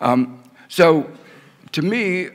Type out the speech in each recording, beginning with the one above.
Um, so, to me,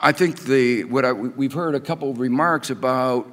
I think the, what I, we've heard a couple of remarks about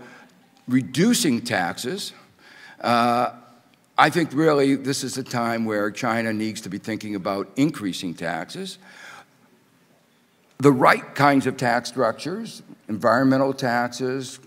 reducing taxes. Uh, I think really this is a time where China needs to be thinking about increasing taxes. The right kinds of tax structures, environmental taxes,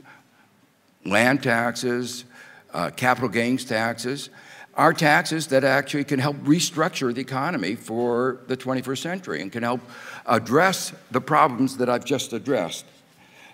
land taxes, uh, capital gains taxes, are taxes that actually can help restructure the economy for the 21st century and can help address the problems that I've just addressed.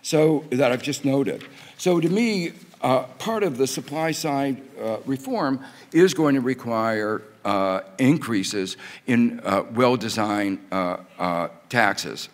So, that I've just noted. So, to me, uh, part of the supply side uh, reform is going to require uh, increases in uh, well designed uh, uh, taxes.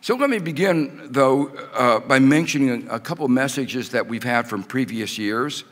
So let me begin, though, by mentioning a couple messages that we've had from previous years.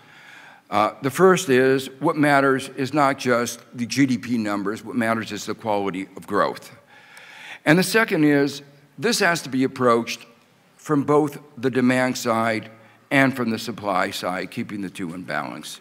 Uh, the first is what matters is not just the GDP numbers, what matters is the quality of growth. And the second is this has to be approached from both the demand side and from the supply side, keeping the two in balance.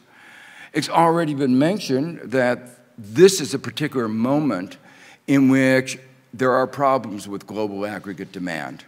It's already been mentioned that this is a particular moment in which there are problems with global aggregate demand.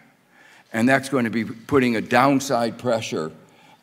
And that's going to be putting a downside pressure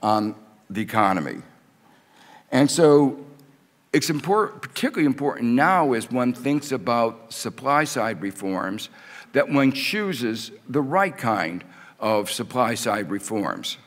on the economy. And so it's important, particularly important now as one thinks about supply side reforms that one chooses the right kind of supply side reforms.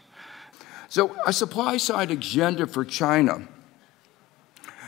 So, a supply side agenda for China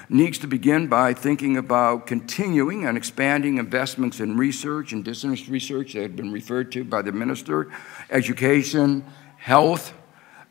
needs to begin by thinking about continuing and expanding investments in research, indigenous research that had been referred to by the minister, education, health,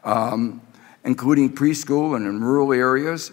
um, including preschool and in rural areas,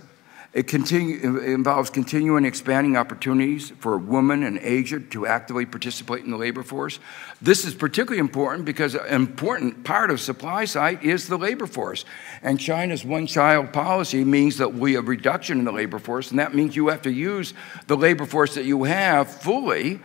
it, continue, it, involves continuing expanding opportunities for women and aged to actively participate in the labor force. This is particularly important because an important part of supply side is the labor force. And China's one child policy means that we have reduction in the labor force, and that means you have to use the labor force that you have fully.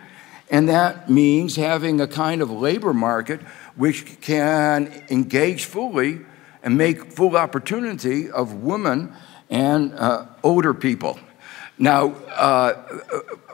And that means having a kind of labor market which can engage fully and make full opportunity of women and uh, older people. Now, uh,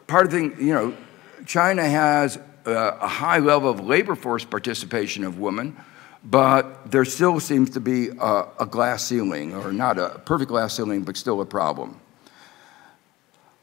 part of the thing, you know, China has uh, a high level of labor force participation of women, but there still seems to be a, a glass ceiling, or not a perfect glass ceiling, but still a problem.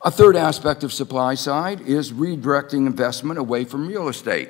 A third aspect of supply side is redirecting investment away from real estate.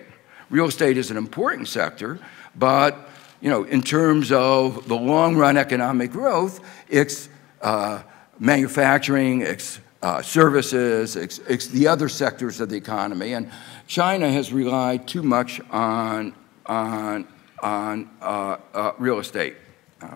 Real estate is an important sector, but you know, in terms of the long run economic growth, it's uh, manufacturing, it's uh, services, it's, it's, the other sectors of the economy. And China has relied too much on, on, on uh, uh real estate. Uh,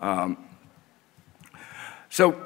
um, so,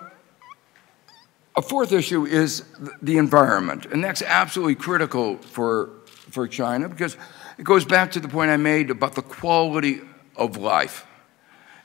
a fourth issue is the environment, and that's absolutely critical for, for China because it goes back to the point I made about the quality of life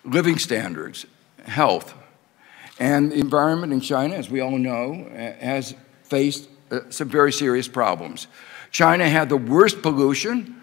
living standards, health. And the environment in China, as we all know, has faced uh, some very serious problems. China had the worst pollution,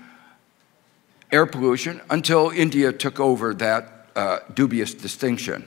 air pollution, until India took over that uh, dubious distinction.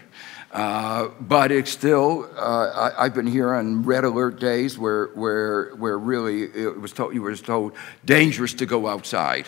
Uh, but it's still, uh, I, have been here on red alert days where, where, where really it was told, you were told dangerous to go outside.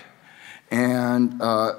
And uh,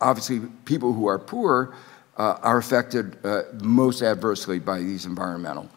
obviously, people who are poor uh, are affected uh, most adversely by these environmental.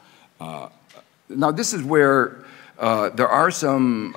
Now, this is where there are some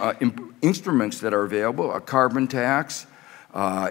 instruments that are available. A carbon tax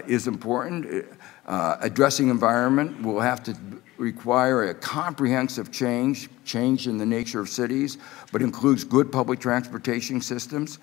is important. Addressing environment will have to require a comprehensive change, change in the nature of cities, but includes good public transportation systems.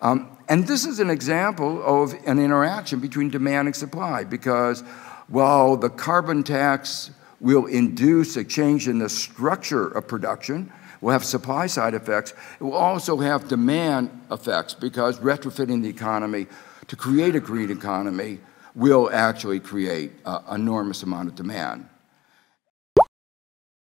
Um, and this is an example of an interaction between demand and supply because while the carbon tax will induce a change in the structure of production, will have supply side effects, it will also have demand effects because retrofitting the economy to create a green economy will actually create an enormous amount of demand.